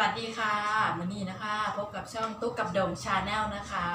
วัสดีค่ะมันนี่นะคะพบกับช่องตุ๊กกับดมชาแนลนะคะ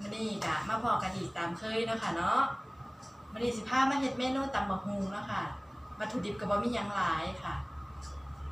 มันนี่กะมาพอกันอีกตามเคยนะคะเนาะมันนี่สิพามาเฮ็ดเมนูตำบักฮุงนะค่ะวัตถุดิบก็บ่มียังหลายค่ะ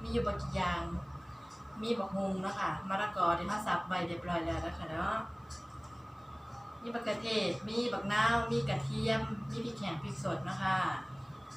มีอยู่บ่กี่ยาง มีบักฮุงนะคะมะละกอที่มาสับไว้เรียบร้อยแล้วนะคะเนาะมีบักกระเทศมีบักนาวมีกระเทียม มีพริกแห้งพริกสดนะคะ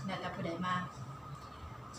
เนี่ยแต่ผู้ใดมาก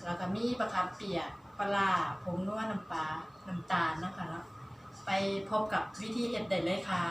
แล้วก็มีปลาคาร์ฟเปียก ปลาผงนัวน้ำปลา น้ำตาลนะคะเนาะไปพบกับวิธีเฮ็ดได้เลยค่ะ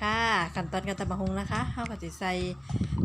ค่ะขั้นตอนการตำบักฮุงนะคะเฮาก็สิใส่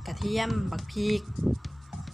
กระเทียมบักพริก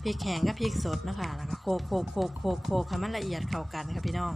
พริกแห้งกับพริกสดนะคะแล้วก็โคกโคกโคกโคกโคกให้มันละเอียดเข้ากันค่ะพี่น้อง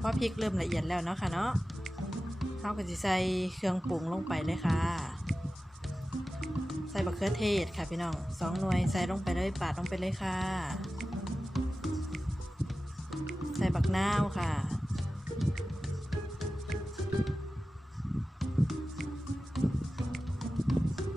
พอพริกเริ่มละเอียดแล้วเนาะค่ะเนาะ เราก็จะใส่เครื่องปรุงลงไปเลยค่ะ ใส่บักเขือเทศค่ะพี่น้องสองหน่วยใส่ลงไปเลยปาดลงไปเลยค่ะ ใส่บักนาวค่ะ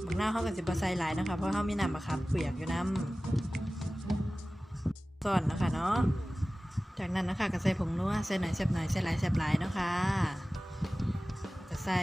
บักนาวเขาก็จะบะใส่หลายนะคะ เพราะเขามีน้ำมะขามเปียกอยู่น้ำส่วนนะคะเนาะจากนั้นนะคะก็ใส่ผงนัวใส่หน่อยแซ่บหน่อยใส่หลายแซ่บหลายเนาะค่ะ ใส่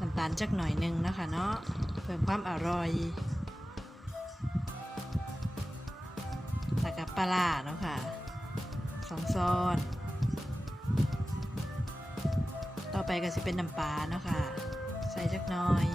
น้ำตาลจักหน่อยหนึงนะคะเนาะเพิ่มความอร่อยแล้วก็ปลาเนาะค่ะสองซ้อน ต่อไปก็จะเป็นน้ำปลาเนาะค่ะ ใส่จักหน่อย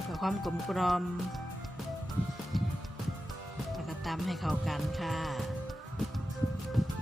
เพื่อความกลมกลอมแล้วก็ตำให้เข้ากันค่ะ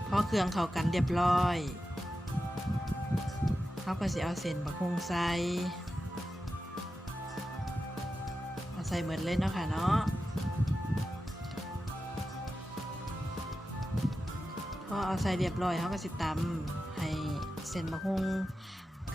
พอเครื่องเข้ากันเรียบร้อย เขาก็สิเอาเส้นบักฮุงใส่เอาใส่เหมือนเลยเนาะค่ะเนาะพอเอาใส่เรียบร้อยเขาก็สิตำให้เส้นบักฮุง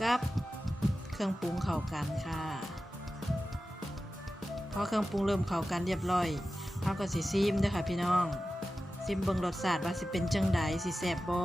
กับเครื่องปรุงเข้ากันค่ะพอเครื่องปรุงเริ่มเข้ากันเรียบร้อยเขาก็สิซิมด้วยค่ะพี่น้องซิมเบิงรสชาติว่าสิเป็นจังใดสิแซ่บบ่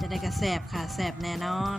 จะได้กระแสบค่ะแสบแน่นอน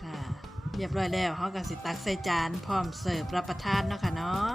ค่ะเรียบร้อยแล้วเขาก็สิตักใส่จานพร้อมเสิร์ฟรับประทานเนาะค่ะเนาะ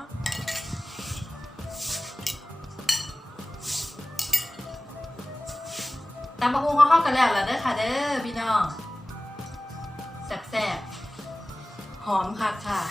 ตำบักหุ่งเขาเข้ากันแล้วล่ะเด้อค่ะเด้อพี่น้อง อมค่ะค่ะ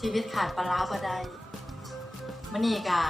ชีวิตขาดปลาร้าบ่ได้มันนี่กะ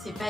สิไป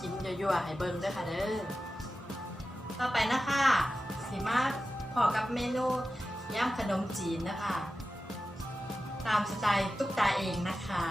กินยั่วๆให้เบิ่งด้วยค่ะเด้อต่อไปนะคะสิมาพอกับเมนูย่ำขนมจีนนะคะ ตามสไตล์ตุ๊กตาเองนะคะ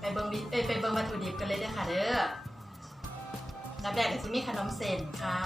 ไปเบิ่งวิไปเบิ่งวัตถุดิบกันเลยด้อค่ะเด้อนับแรกก็จะมีขนมเส้นค่ะ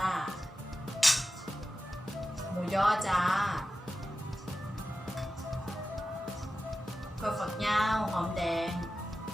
หมูย่อจ้า ก็ฝักยาวหอมแดง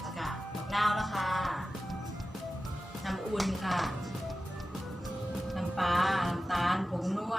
แล้วก็มะนาวนะคะน้ำอุ่นค่ะน้ำปลาน้ำตาลผงนัว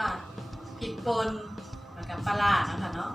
พริกป่นแล้วก็ปลาร้านะคะเนาะ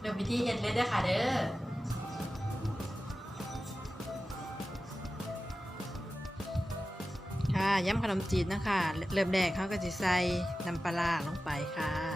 เดี๋ยววิธีเฮ็ดเลยเด้อค่ะเด้อค่ะย้ำขนมจีนนะคะ เริ่มแรกเขาก็จะใส่น้ำปลาลงไปค่ะ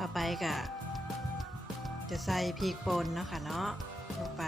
ต่อไปก็จะใส่พริกป่นเนาะค่ะเนาะลงไป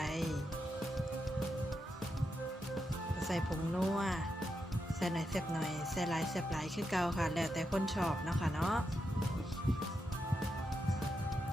ใส่ผงนัวใส่หน่อยเสียบหน่อยใส่หลายเสียบหลายคือเก่าค่ะ แล้วแต่คนชอบเนาะค่ะเนาะ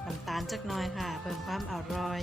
น้ำตาลจักหน่อยค่ะ เพิ่มความอร่อย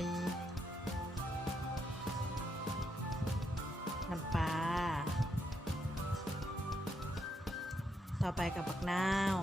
น้ำปลาต่อไปกับบักนาว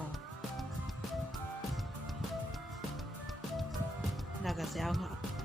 ก็จะเอา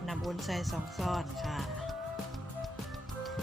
น้ำอุ่นใส่สองซ้อนค่ะ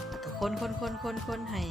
แล้วก็คนคนคนคนคนให้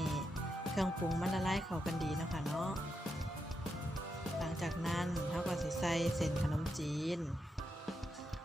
เครื่องปรุงมันละลายเข้ากันดีนะคะเนาะ หลังจากนั้นเขาก็สิใส่เส้นขนมจีน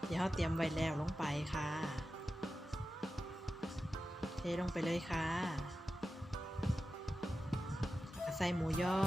ที่เขาเตรียมไว้แล้วลงไปค่ะ เทลงไปเลยค่ะใส่หมูย่อ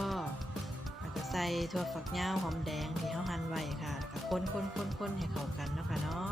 แล้วก็ใส่ถั่วฝักยาวหอมแดงที่เขาหั่นไว้ค่ะ คนคนคนคนให้เข้ากันเนาะค่ะเนาะ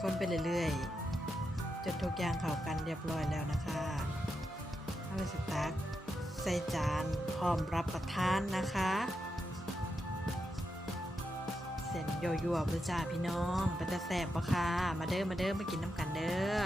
คนไปเรื่อยๆจนทุกอย่างเข้ากันเรียบร้อยแล้วนะคะเอาไปสตาร์ทใส่จานพร้อมรับประทานนะคะ เส้นยั่วๆบจ้าพี่น้องเป็นตะแสบปะค่ะมาเด้อมาเด้อมากินน้ำกันเด้อ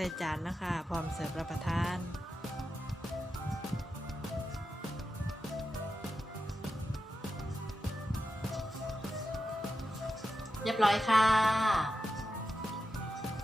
ส่จานนะคะพร้อมเสิร์ฟรับประทานเรียบร้อยค่ะ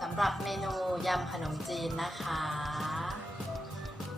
สำหรับเมนูยำขนมจีนนะคะ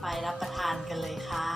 ไปรับประทานกันเลยค่ะ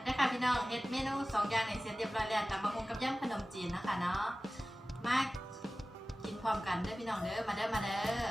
นนี้ค่ะพี่น้องเฮ็ดเมนูสองอย่างในเซตเรียบร้อยแล้วตำบักหุ่งกับยำขนมจีนนะคะเนาะมาก พร้อมกันเด้อพี่น้องเด้อมาเด้อมาเด้อ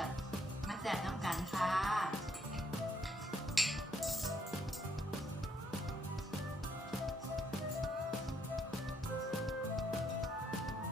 มาแซ่บน้ำกันค่ะ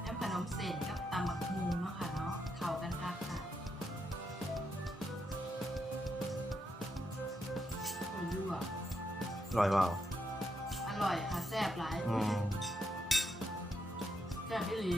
น้ำขนมเส้นกับตำบักฮูเนาะค่ะเนาะเข้ากันคักค่ะโอ้ยยั่วอร่อยเปล่าอร่อยค่ะแซ่บหลายอืมแซ่บพี่หลี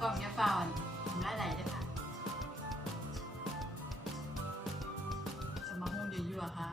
กล้องแกฟาวน์ทำไรไหลด้วยค่ะจะมาหุ้งยั่วๆค่ะ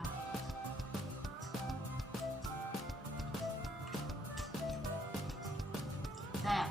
แซ่บ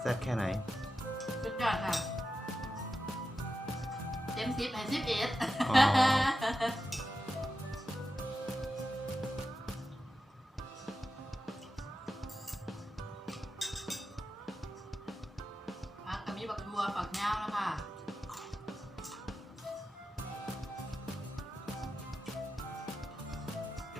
แซ่บแค่ไหน สุดยอดค่ะ เต็มสิบให้สิบเอ็ด ค่ะ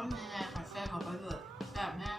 ข้ามันแรงค่ะแซ่บเขาไปเลยแบบแน่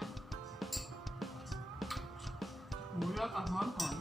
หมูเลือกกับหอมหอม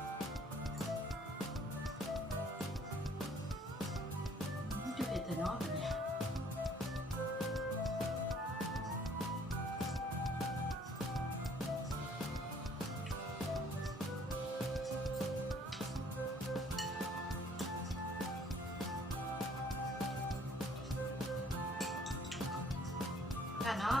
ะเนาะ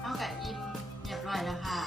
เท่ากับอิ่มเรียบร้อยแล้วค่ะ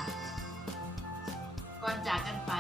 ก่อนจากกันไป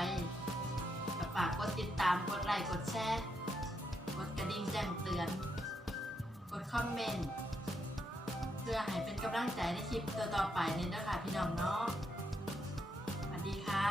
ฝากกดติดตาม กดไลค์ กดแชร์ กดกระดิ่งแจ้งเตือน กดคอมเมนต์ เพื่อให้เป็นกำลังใจในคลิปต่อๆไปนี่นะคะพี่น้องเนาะสวัสดีค่ะ